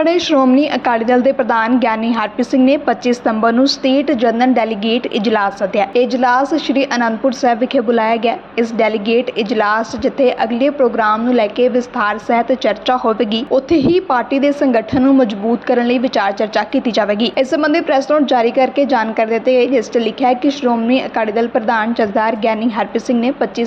ਬਣੇ ਸ਼੍ਰੋਮਣੀ ਅਕਾਲੀ ਦਲ ਦੇ ਪ੍ਰਧਾਨ ਗਿਆਨੀ ਹਰਪ੍ਰੀਤ ਸਿੰਘ ਨੇ 25 ਸਤੰਬਰ ਨੂੰ ਸਟੇਟ ਜਨਰਲ ਡੈਲੀਗੇਟ ਇਜਲਾਸ ਸੱਦਿਆ। ਇਹ ਇਜਲਾਸ ਸ਼੍ਰੀ ਅਨੰਦਪੁਰ ਸਾਹਿਬ ਵਿਖੇ ਬੁਲਾਇਆ ਗਿਆ। ਇਸ ਡੈਲੀਗੇਟ ਇਜਲਾਸ ਜਿੱਥੇ ਅਗਲੇ ਪ੍ਰੋਗਰਾਮ ਨੂੰ ਲੈ ਕੇ ਵਿਸਥਾਰ ਸਹਿਤ ਚਰਚਾ ਹੋਵੇਗੀ, ਉੱਥੇ ਹੀ ਪਾਰਟੀ ਦੇ ਸੰਗਠਨ ਨੂੰ ਮਜ਼ਬੂਤ ਕਰਨ ਲਈ ਵਿਚਾਰ ਚਰਚਾ ਕੀਤੀ ਜਾਵੇਗੀ। ਇਸ ਸੰਬੰਧੀ ਪ੍ਰੈਸ ਨੋਟ ਜਾਰੀ ਕਰਕੇ ਜਾਣਕਾਰੀ ਦਿੱਤੀ ਗਈ ਜਿਸ 'ਚ ਲਿਖਿਆ ਹੈ ਕਿ ਸ਼੍ਰੋਮਣੀ ਅਕਾਲੀ ਦਲ ਪ੍ਰਧਾਨ ਜਸਦਾਰ ਗਿਆਨੀ ਹਰਪ੍ਰੀਤ ਸਿੰਘ ਨੇ 25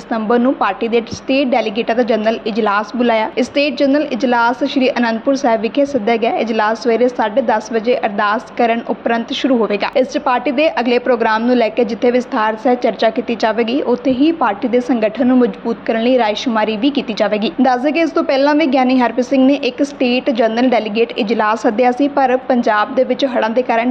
ਸਤੰਬਰ ਨੂੰ ਪਾਰਟੀ ਦੇ ਸਟੇਟ ਡੈਲੀਗੇਟਾਂ ਦਾ ਜਨਰਲ ਇਜਲਾਸ ਬੁਲਾਇਆ। ਸਟੇਟ ਜਨਰਲ ਇਜਲਾਸ ਸ਼੍ਰੀ ਅਨੰਦਪੁਰ ਸਾਹਿਬ ਵਿਖੇ ਸੱਦਿਆ ਗਿਆ ਇਜਲਾਸ ਸਵੇਰੇ 10:30 ਵਜੇ ਅਰਦਾਸ ਕਰਨ ਉਪਰੰਤ ਸ਼ੁਰੂ ਹੋਵੇਗਾ। ਇਸ ਪਾਰਟੀ ਦੇ ਅਗਲੇ ਪ੍ਰੋਗਰਾਮ ਨੂੰ ਲੈ ਕੇ ਜਿੱਥੇ ਵਿਸਥਾਰ ਸਹਿਤ ਚਰਚਾ ਕੀਤੀ ਜਾਵੇਗੀ, ਉੱਥੇ ਹੀ ਪਾਰਟੀ ਦੇ ਸੰਗਠਨ ਨੂੰ ਮਜ਼ਬੂਤ ਕਰਨ ਲਈ ਰਾਇਸ਼ੁਮਾਰੀ ਵੀ ਕੀਤੀ ਜਾਵੇਗੀ। ਦੱਸਦੇ ਕਿ ਇਸ ਤੋਂ ਪਹਿਲਾਂ ਵੀ ਗਿਆਨੀ ਹਰਪ੍ਰੀਤ ਸਿੰਘ ਨੇ ਇੱਕ ਸਟੇਟ ਜਨਰਲ ਡੈਲੀਗੇਟ ਇਜਲਾਸ ਸੱਦਿਆ ਸੀ, ਪਰ ਪੰਜਾਬ ਦੇ ਵਿੱਚ ਹੜ੍ਹਾਂ ਦੇ ਕਾਰਨ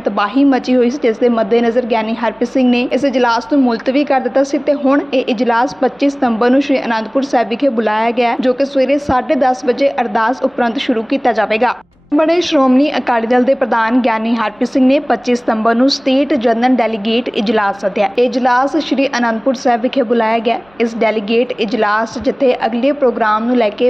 ਤਬਾਹੀ ਮਚੀ ਹੋਈ ਸੀ, ਜਿਸ ਦੇ ਮੱਦੇਨਜ਼ਰ ਗਿਆਨੀ ਹਰਪ੍ਰੀਤ ਸਿੰਘ ਨੇ ਇਸ ਇਜਲਾਸ ਨੂੰ ਮੁਲਤਵੀ ਕਰ ਦਿੱਤਾ ਸੀ ਤੇ ਹੁਣ ਇਹ ਇਜਲਾਸ 25 ਸਤੰਬਰ ਨੂੰ ਸ਼੍ਰੀ ਅਨੰਦਪੁਰ ਸਾਹਿਬ ਵਿਖੇ ਬੁਲਾਇਆ ਗਿਆ ਜੋ ਕਿ ਸਵੇਰੇ 10:30 ਵਜੇ ਅਰਦਾਸ ਉਪਰੰਤ ਸ਼ੁਰੂ ਕੀਤਾ ਜਾਵੇਗਾ। ਬਣੇ ਸ਼੍ਰੋਮਣੀ ਅਕਾਲੀ ਦਲ ਦੇ ਪ੍ਰਧਾਨ ਗਿਆਨੀ ਹਰਪ੍ਰੀਤ ਸਿੰਘ ਨੇ 25 ਸਤੰਬਰ ਨੂੰ ਸਟੇਟ ਜਨਰਲ ਡੈਲੀਗੇਟ ਇਜਲਾਸ ਸੱਦਿਆ। ਇਹ ਇਜਲਾਸ ਸ਼੍ਰੀ ਅਨੰਦਪੁਰ ਸਾਹਿਬ ਵਿਖੇ ਬੁਲਾਇਆ ਗਿਆ। ਇਸ ਡੈਲੀਗੇਟ ਇਜਲਾਸ ਜਿੱਥੇ ਅਗਲੇ ਪ੍ਰੋਗਰਾਮ ਨੂੰ ਲੈ ਕੇ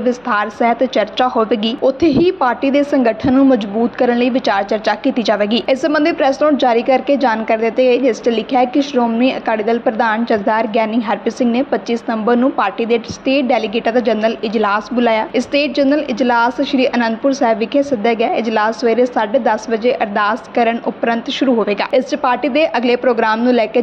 ਵਿਸਥਾਰ ਸਹਿਤ ਚਰਚਾ ਹੋਵੇਗੀ, ਉੱਥੇ ਹੀ ਪਾਰਟੀ ਦੇ ਸੰਗਠਨ ਨੂੰ ਮਜ਼ਬੂਤ ਕਰਨ ਲਈ ਵਿਚਾਰ ਚਰਚਾ ਕੀਤੀ ਜਾਵੇਗੀ। ਇਸ ਸੰਬੰਧੀ ਪ੍ਰੈਸ ਨੋਟ ਜਾਰੀ ਕਰਕੇ ਜਾਣਕਾਰੀ ਦਿੱਤੀ ਗਈ ਜਿਸ 'ਚ ਲਿਖਿਆ ਹੈ ਕਿ ਸ਼੍ਰੋਮਣੀ ਅਕਾਲੀ ਦਲ ਪ੍ਰਧਾਨ ਜਸਦਾਰ ਗਿਆਨੀ ਹਰਪ੍ਰੀਤ ਸਿੰਘ ਨੇ 25 ਸਤੰਬਰ ਨੂੰ ਪਾਰਟੀ ਦੇ ਸਟੇਟ ਡੈਲੀਗੇਟਾਂ ਦਾ ਜਨਰਲ ਇਜਲਾਸ ਬੁਲਾਇਆ। ਸਟੇਟ ਜਨਰਲ ਇਜਲਾਸ ਸ਼੍ਰੀ ਅਨੰਦਪੁਰ ਸਾਹਿਬ ਵਿਖੇ ਸੱਦਿਆ ਗਿਆ। ਇਜਲਾਸ ਸਵੇਰੇ 10:30 ਵਜੇ ਅਰਦਾਸ ਕਰਨ ਉਪਰੰਤ ਸ਼ੁਰੂ ਹੋਵੇਗਾ। ਇਸ 'ਚ ਪਾਰਟੀ ਦੇ ਅਗਲੇ ਪ੍ਰੋਗਰਾਮ ਨੂੰ ਲੈ ਕੇ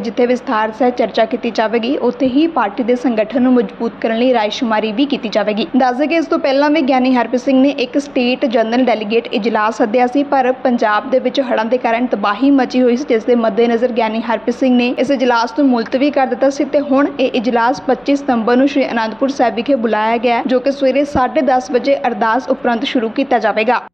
ਜਿੱਥੇ ਵਿਸਥਾਰ ਸਹਿਤ ਚਰਚਾ ਕੀਤੀ ਜਾਵੇਗੀ, ਉੱਥੇ ਹੀ ਪਾਰਟੀ ਦੇ ਸੰਗਠਨ ਨੂੰ ਮਜ਼ਬੂਤ ਕਰਨ ਲਈ ਰਾਇਸ਼ੁਮਾਰੀ ਵੀ ਕੀਤੀ ਜਾਵੇਗੀ। ਦੱਸਦੇ ਕਿ ਇਸ ਤੋਂ ਪਹਿਲਾਂ ਵੀ ਗਿਆਨੀ ਹਰਪ੍ਰੀਤ ਸਿੰਘ ਨੇ ਇੱਕ ਸਟੇਟ ਜਨਰਲ ਡੈਲੀਗੇਟ ਇਜਲਾਸ ਸੱਦਿਆ ਸੀ, ਪਰ ਪੰਜਾਬ ਦੇ ਵਿੱਚ ਹੜ੍ਹਾਂ ਦੇ ਕਾਰਨ ਤਬਾਹੀ ਮਚੀ ਹੋਈ ਸੀ, ਜਿਸ ਦੇ ਮੱਦੇਨਜ਼ਰ ਗਿਆਨੀ ਹਰਪ੍ਰੀਤ ਸਿੰਘ ਨੇ ਇਸ ਇਜਲਾਸ ਨੂੰ ਮੁਲਤਵੀ ਕਰ ਦਿੱਤਾ ਸੀ ਤੇ ਹੁਣ ਇਹ ਇਜਲਾਸ 25 ਸਤੰਬਰ ਨੂੰ ਸ਼੍ਰੀ ਅਨੰਦਪੁਰ ਸਾਹਿਬ ਵਿਖੇ ਬੁਲਾਇਆ ਗਿਆ, ਜੋ ਕਿ ਸਵੇਰੇ 10:30 ਵਜੇ ਅਰਦਾਸ ਉਪਰੰਤ ਸ਼ੁਰੂ ਕੀਤਾ ਜਾਵੇਗਾ।